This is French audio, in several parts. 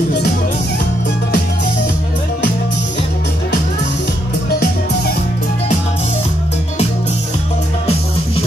Je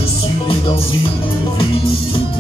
suis né dans une ville toute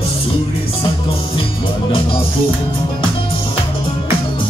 sous les cinquante étoiles d'un drapeau.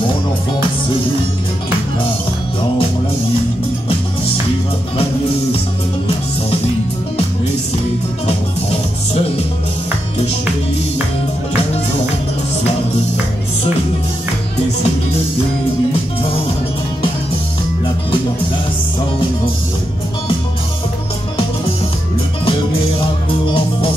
Mon enfance vue quelque part dans la nuit, sur un panier, l'incendie, et c'est en enfance. Le débutant, la première place en Vendée.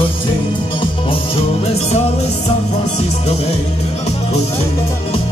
côté Bonjour et San Francisco Bay Côté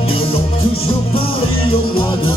violon toujours Paris au mois de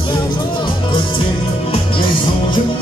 Côté maison je me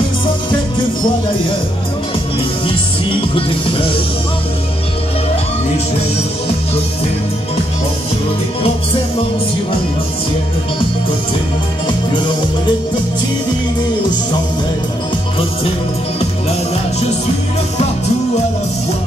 quelquefois d'ailleurs Mais côté côté et grands Côté là là je suis le partout à la fois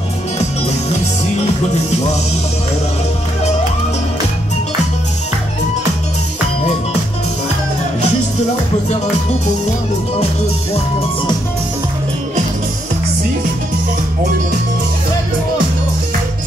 ici côté de toi. juste là, on peut faire un groupe au moins de 1, 2, 3, 4, 5. 6, on est bon.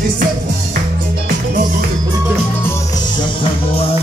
Et 7. Non, non, les producteurs. Certains mois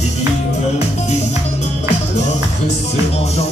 qui vivent leur vie, d'autres se rangent en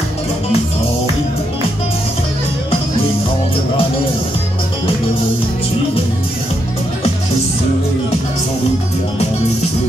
serai sans doute bien embêté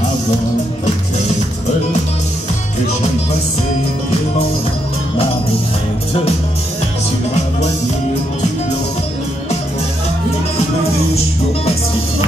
avant peut-être que j'aille passer gaiement ma retraite sur la voiture du Nord et couler des chevaux pacifiques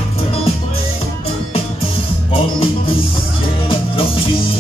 en nuit de ciel atlantique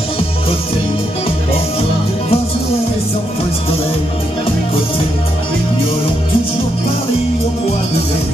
côté Bordeaux, Barcelone et San Francisco côté violon toujours Paris au mois de mai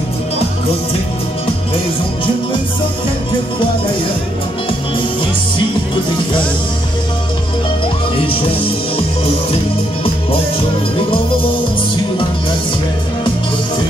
côté raison, je me sens quelquefois d'ailleurs, ici côté cœur, et j'aime côté bonjour, les grands moments sur un glacier, côté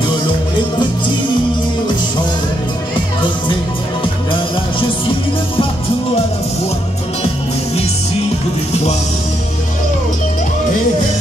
violon et petits au chandelles, côté là là, je suis de partout à la fois, ici côté toi, et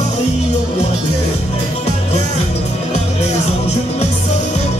Paris au mois de mai. Raison, je ne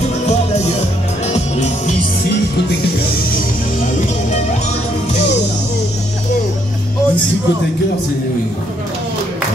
que pas d'ailleurs. Ici, côté cœur, ah oui. Ici, côté cœur, c'est un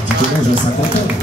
petit hommage à 50 ans.